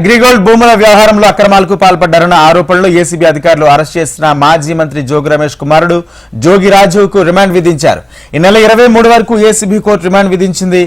అగ్రిగోల్డ్ భూముల వ్యవహారంలో అక్రమాలకు పాల్పడ్డారన్న ఆరోపణలు ఏసీబీ అధికారులు అరెస్ట్ చేసిన మాజీ మంత్రి జోగి రమేష్ కుమారుడు జోగి రాజీవ్కు రిమాండ్ విధించారు. ఈ నెల ఇరవై మూడు వరకు ఏసీబీ కోర్టు రిమాండ్ విధించింది.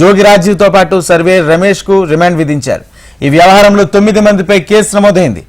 జోగి రాజీవ్తో పాటు సర్వే రమేష్కు రిమాండ్ విధించారు. ఈ వ్యవహారంలో తొమ్మిది మందిపై కేసు నమోదైంది.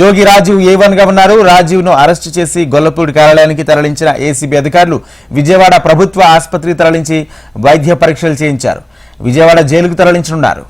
జోగి రాజీవ్ ఏ గా ఉన్నారు. రాజీవ్ను అరెస్టు చేసి గొల్లపూడి కార్యాలయానికి తరలించిన ఏసీబీ అధికారులు విజయవాడ ప్రభుత్వ ఆసుపత్రికి తరలించి వైద్య పరీక్షలు చేయించారు. విజయవాడ జైలుకు తరలించనున్నారు.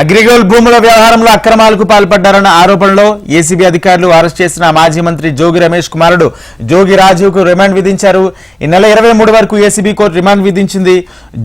అగ్రిగోల్ భూముల వ్యవహారంలో అక్రమాలకు పాల్పడ్డారన్న ఆరోపణలో ఏసీబీ అధికారులు అరెస్ట్ చేసిన మాజీ మంత్రి జోగి రమేష్ కుమారుడు. జోగి రాజీవ్కు రిమాండ్ విధించారు. ఈ నెల ఇరవై మూడు వరకు ఏసీబీ కోర్టు రిమాండ్ విధించింది.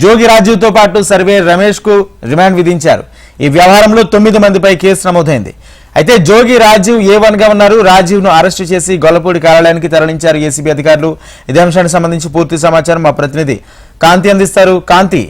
జోగి రాజీవ్తో పాటు సర్వే రమేష్కు రిమాండ్ విధించారు. ఈ వ్యవహారంలో తొమ్మిది మందిపై కేసు నమోదైంది. అయితే జోగి రాజీవ్ ఏ వన్గా ఉన్నారు. రాజీవ్ను అరెస్టు చేసి గొల్లపూడి కార్యాలయానికి తరలించారు ఏసీబీ అధికారులు. ఇదే అంశానికి సంబంధించి పూర్తి సమాచారం మా ప్రతినిధి కాంతి అందిస్తారు. కాంతి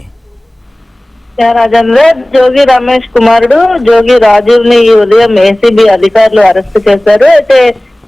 రాజేంద్ర జోగి రమేష్ కుమారుడు జోగి రాజీవ్ని ఈ ఉదయం ఏసీబీ అధికారులు అరెస్ట్ చేశారు. అయితే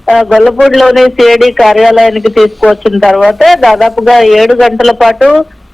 ఆ, గొల్లపూడిలోని సిఐడి కార్యాలయానికి తీసుకువచ్చిన తర్వాత దాదాపుగా ఏడు గంటల పాటు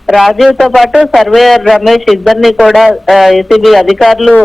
రాజీవ్తో పాటు సర్వేయర్ రమేష్ ఇద్దరిని కూడా ఏసీబీ అధికారులు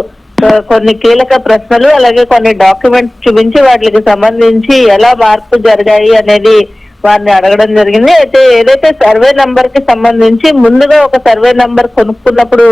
కొన్ని కీలక ప్రశ్నలు అలాగే కొన్ని డాక్యుమెంట్స్ చూపించి వాటికి సంబంధించి ఎలా మార్పు జరిగాయి అనేది వారిని అడగడం జరిగింది. అయితే ఏదైతే సర్వే నంబర్కి సంబంధించి ముందుగా ఒక సర్వే నంబర్ కొనుక్కున్నప్పుడు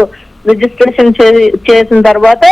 రిజిస్ట్రేషన్ చే- చేసిన తర్వాత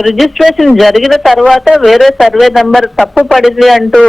రిజిస్ట్రేషన్ జరిగిన తర్వాత వేరే సర్వే నంబర్ తప్పు పడింది అంటూ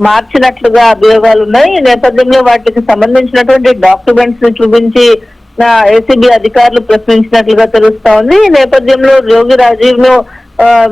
మార్చినట్లుగా అభియోగాలు ఉన్నాయి. ఈ నేపథ్యంలో వాటికి సంబంధించినటువంటి డాక్యుమెంట్స్ని చూపించి ఏసీబీ అధికారులు ప్రశ్నించినట్లుగా తెలుస్తా ఉంది. ఈ నేపథ్యంలో యోగి రాజీవ్ను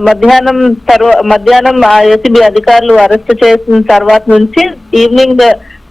మధ్యాహ్నం తర్వా మధ్యాహ్నం ఆ ఏసీబీ అధికారులు అరెస్ట్ చేసిన తర్వాత నుంచి ఈవినింగ్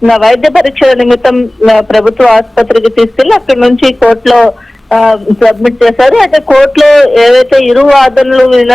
నా వైద్య పరీక్షల నిమిత్తం ప్రభుత్వ ఆసుపత్రికి తీసుకెళ్ళి అక్కడి నుంచి కోర్టులో సబ్మిట్ చేశారు. అయితే కోర్టులో ఏవైతే ఇరు వాదనలు విన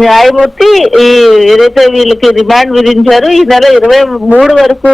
న్యాయమూర్తి ఈ ఏదైతే వీళ్ళకి రిమాండ్ విధించారు ఈ నెల ఇరవై మూడు వరకు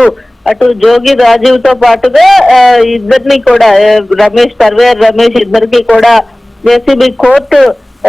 అటు జోగి రాజీవ్తో పాటుగా ఇద్దరిని కూడా రమేష్ సర్వేయర్ రమేష్ ఇద్దరికి కూడా ఏసీబీ కోర్టు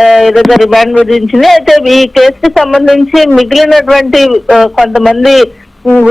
ఏదైతే రిమాండ్ విధించింది. అయితే ఈ కేసుకి సంబంధించి మిగిలినటువంటి కొంతమంది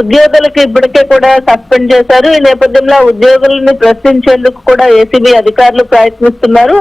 ఉద్యోగులకు ఇప్పటికే కూడా సస్పెండ్ చేశారు. ఈ నేపథ్యంలో ఉద్యోగులను ప్రశ్నించేందుకు కూడా ఏసీబీ అధికారులు ప్రయత్నిస్తున్నారు.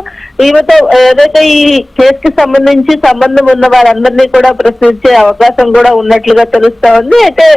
ఈమెతో ఏదైతే ఈ కేసుకి సంబంధించి సంబంధం ఉన్న వారందరినీ కూడా ప్రశ్నించే అవకాశం కూడా ఉన్నట్లుగా తెలుస్తా ఉంది. అయితే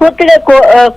పూర్తిగా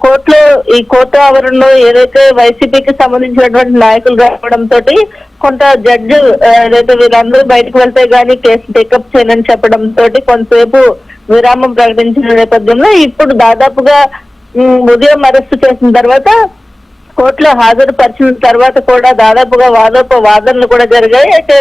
కోర్టులో ఈ కోర్టు ఆవరణలో ఏదైతే వైసీపీకి సంబంధించినటువంటి నాయకులు రావడం తోటి కొంత జడ్జి ఏదైతే వీళ్ళందరూ బయటకు వెళ్తే గానీ కేసు టేకప్ చేయనని చెప్పడం తోటి కొంతసేపు విరామం ప్రకటించిన నేపథ్యంలో ఇప్పుడు దాదాపుగా ఉదయం అరెస్టు చేసిన తర్వాత కోర్టులో హాజరుపరిచిన తర్వాత కూడా దాదాపుగా వాదోప వాదనలు కూడా జరిగాయి. అయితే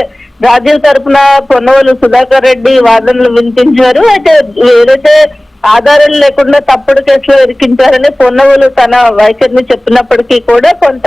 రాజీవ్ తరపున పొన్నవలు సుధాకర్ రెడ్డి వాదనలు వినిపించారు. అయితే ఏదైతే ఆధారాలు లేకుండా తప్పుడు కేసులో ఇరికించారని పొన్నవులు తన వైఖరిని చెప్పినప్పటికీ కూడా కొంత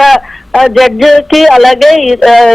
జడ్జికి అలాగే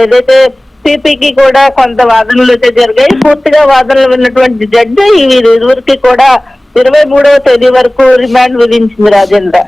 ఏదైతే సిపికి కూడా కొంత వాదనలు అయితే జరిగాయి. పూర్తిగా వాదనలు విన్నటువంటి జడ్జి ఈ ఇరువురికి కూడా ఇరవై మూడవ తేదీ వరకు రిమాండ్ విధించింది Rajendra.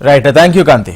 Right thank you Kanthi